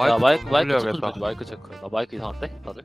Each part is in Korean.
야 마이크 좀 마이크 체크 좀. 해줘 마이크 체크 나 마이크 이상한데 다들?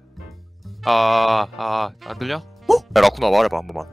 아, 아, 안 들려? 야 라쿠나 말해봐 한 번만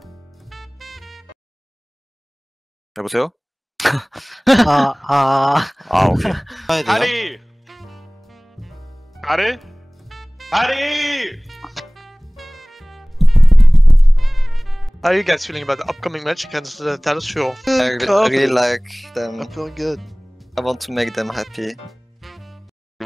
여보세요? 아, 아. 아 오케이 다리 다리 다리 How are you guys feeling about the upcoming match against uh, Dallas I re- really like them. I'm feeling good. I want to make them happy.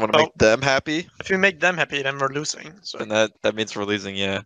You want to make them happy If we make them happy, then we're losing. So then that that means we're losing yeah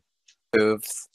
Oops.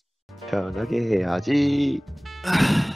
편하게 해야지.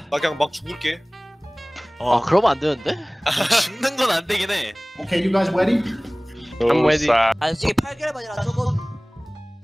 나 그냥 막 죽을게. 아 그러면 안 되는데? 죽는 건 안 되긴 해. Okay, you guys ready? I'm ready 아 솔직히 8개월 만이라 조금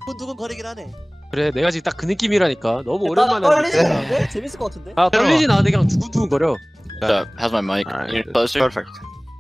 두근두근 거리긴 하네 그래 내가 지금 딱 그 느낌이라니까 너무 나 오랜만에. 않은데? 재밌을 것 같은데? 아 떨리진 않은데 그냥 두근두근거려 Uh, how's my mic? Good. closer? Perfect.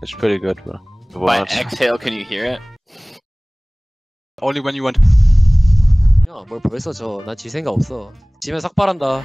It's pretty good, bro. My exhale, can you hear it? only when you want 야뭘 벌써 져난 지 생각 없어 지면 삭발한다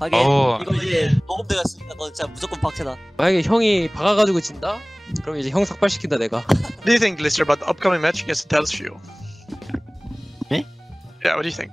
하긴 어. 이거 이제 녹음대가 있으니까 너 진짜 무조건 박해다 만약에 형이 박아가지고 진다? 그럼 이제 형 삭발시킨다 내가 what do you think, Lister, about the upcoming match against Dallas Me? Yeah, what do you think?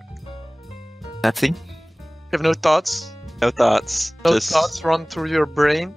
Nothing. You have no thoughts? no thoughts No just thoughts run through your brain?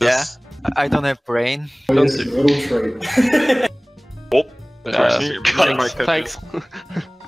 Yeah. I I don't have brain. Oh, yes, little trade. Thanks.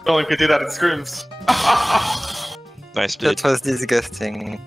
No one could do that in scrims. Nice dude That was disgusting.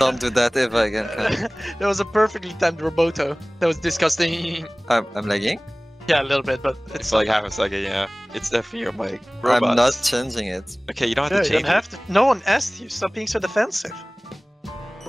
Don't do that ever again. that was a perfectly timed Roboto. That was disgusting. I'm, I'm lagging. Yeah, a little bit, but it's it's like half a second yeah it's definitely your mic I'm not Robots. changing it. okay you don't Yeah, have to you change don't it have to. No one asked you. Stop being so defensive.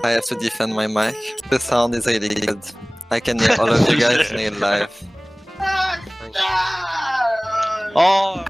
I have to defend my mic. The sound is really good. I can hear all of you guys in real life. oh Three, two, one.